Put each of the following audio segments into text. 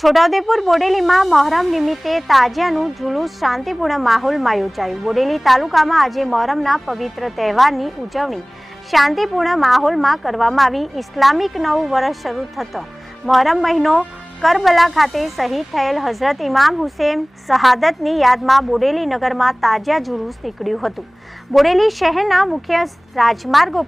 છોટાઉદેપુર બોડેલીમાં મહોરમ નિમિત્તે તાજિયાનું જુલુસ શાંતિપૂર્ણ માહોલમાં યોજાયું. બોડેલી તાલુકામાં આજે મહોરમના પવિત્ર તહેવારની ઉજવણી શાંતિપૂર્ણ માહોલમાં કરવામાં આવી. ઇસ્લામિક નવું વર્ષ શરૂ થતો મહોરમ મહિનો કરબલા ખાતે શહીદ થયેલ હઝરત ઇમામ હુસેન શહાદતની યાદમાં બોડેલી નગરમાં તાજિયા જુલુસ નીકળ્યું હતું. બોડેલી શહેરના મુખ્ય રાજમાર્ગો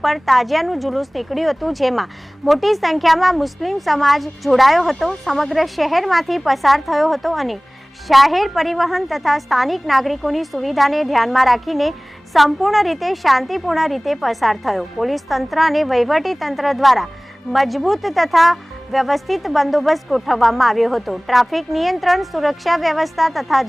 પર તાજિયાનું જુલુસ નીકળ્યું હતું, જેમાં મોટી સંખ્યામાં મુસ્લિમ સમાજ જોડાયો હતો, સમગ્ર શહેરમાંથી પસાર થયો હતો અને જાહેર પરિવહન તથા સ્થાનિક નાગરિકોની સુવિધાને ધ્યાનમાં રાખીને સંપૂર્ણ રીતે શાંતિપૂર્ણ રીતે પસાર થયો. પોલીસ તંત્ર અને વહીવટી તંત્ર દ્વારા મજબૂત તથા વ્યવસ્થિત બંદોબસ્ત ગોઠવવામાં આવ્યો હતો. ટ્રાફિક નિયંત્રણ, સુરક્ષા વ્યવસ્થા તથા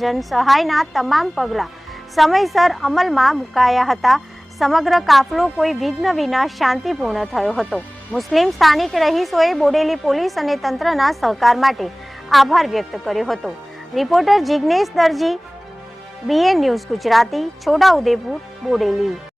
જનસહાયના તમામ પગલાં સમયસર અમલમાં મુકાયા હતા. સમગ્ર કાફલો કોઈ વિઘ્ન વિના શાંતિપૂર્ણ થયો હતો. મુસ્લિમ સ્થાનિક રહીશોએ બોડેલી પોલીસ અને તંત્રના સહકાર માટે આભાર વ્યક્ત કર્યો હતો. Reporter Jignesh Darji BN news Gujarati Chhotaudepur Bodeli.